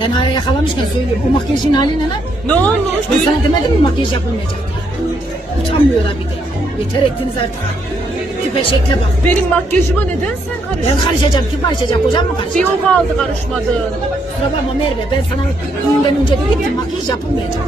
Sen hala yakalamışken söylüyorum. Bu makyajın hali ne lan? Ne olmuş? Ben sana demedim mi makyaj yapılmayacak diye. Utanmıyor da bir de. Yeter ettiniz artık. Tipe şekle bak. Benim makyajıma neden sen karıştın? Ben karışacağım. Kim karışacak? Kocam mı Bir karışacak? o kaldı karışmadın. Kusura bakma Merve. Ben sana düğünden önce dedim ki makyaj yapılmayacak.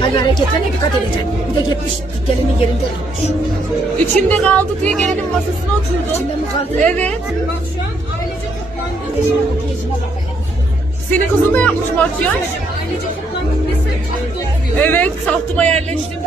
Hal hareketlerine dikkat edeceksin. Bir de gitmiş gelinin yerinde oturmuş. İçimde kaldı diye gelinin masasına oturdum. İçinde mi kaldı? Evet. Bak şu an ailece toplandık. Senin kızın da yapmış makyaj. Evet, sahtıma yerleştim.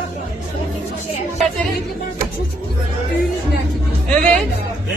Evet.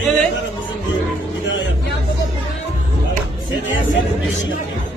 Evet.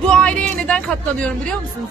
Bu aileye neden katlanıyorum biliyor musunuz?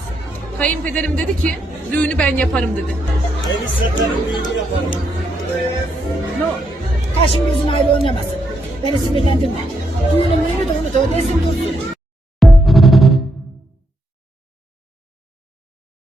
Kayınpederim dedi ki düğünü ben yaparım dedi. No. Kaşın gözün ayrı oynamasın. Beni sinirlendirme.